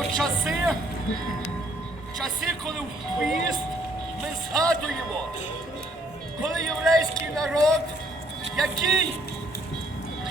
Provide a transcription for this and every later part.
згадуємо часи, часи, коли в піст ми згадуємо, коли єврейський народ, який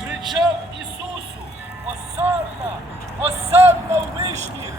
кричав Ісусу, Осанна, Осанна в вишніх,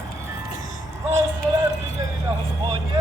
благословенний ім'я Господнє,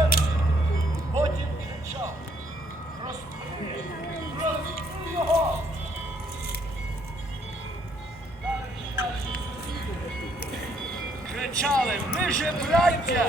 кричали, ми же браття.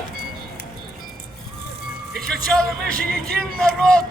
І кричали, ми же єдин народ.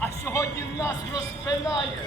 А сьогодні нас розпинає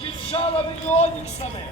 кінжалами і оніксами.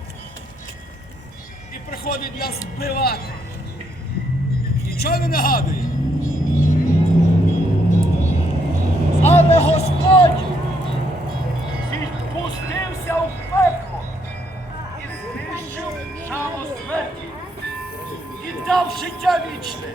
І приходить нас вбивати. Нічого не нагадує. Але Господь відпустився в знищив жало смерті і дав життя вічне.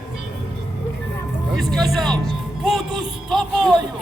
І сказав, буду з тобою.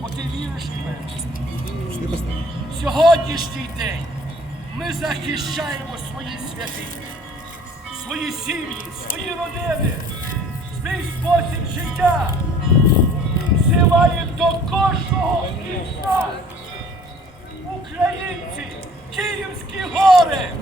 Бо ти віриш в мене. Сьогоднішній день ми захищаємо свої святині, свої сім'ї, свої родини, свій спосіб життя. Київські гори,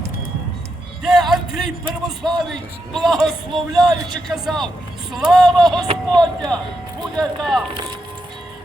де Андрій Первославій, благословляючи, казав, слава Господня буде там.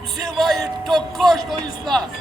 Взиває до кожного із нас.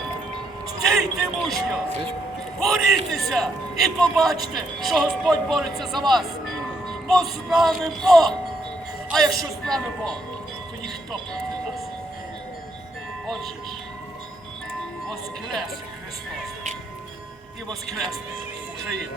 Стійте мужньо, борітеся і побачте, що Господь бореться за вас. Бо з нами Бог. А якщо з нами Бог, то ніхто проти нас. Отже ж, воскрес Христос і воскресне Україна.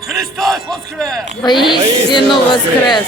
Христос воскрес! Воістину воскрес!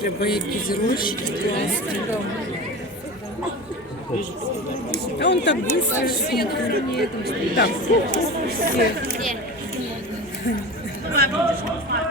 Треба якісь гроші. А он так быстро. Так. Все.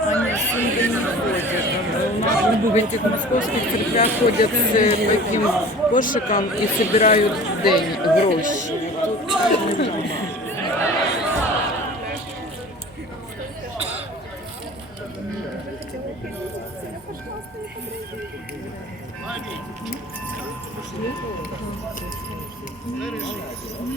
Они сюда не ходят. В этих московских церквях ходят з таким кошиком і собирають день гроші.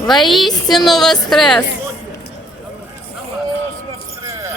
Воистину воскрес!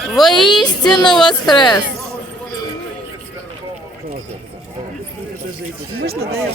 Воистину воскрес! Можно, да, я?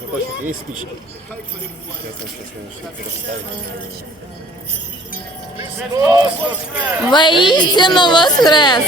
Ну точно, есть спички. Я там сейчас немножко переставлю. Воистину воскрес!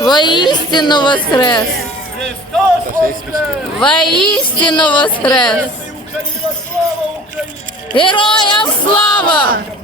Воистину воскрес! Воистину воскрес! Героям слава!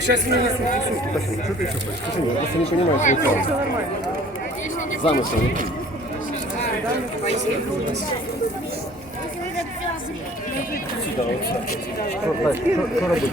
Сейчас меня не слушай. Что ты еще хочешь? Скажи мне, я просто не понимаю твой план. Замысел какой? Сюда, вот сюда. Что, Настя, что, что робить?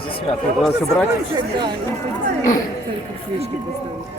Здесь ряд. Это надо все брать?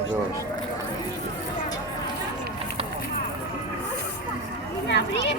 Давай. На привет, включаем аккаунт, да? Яна! Привет!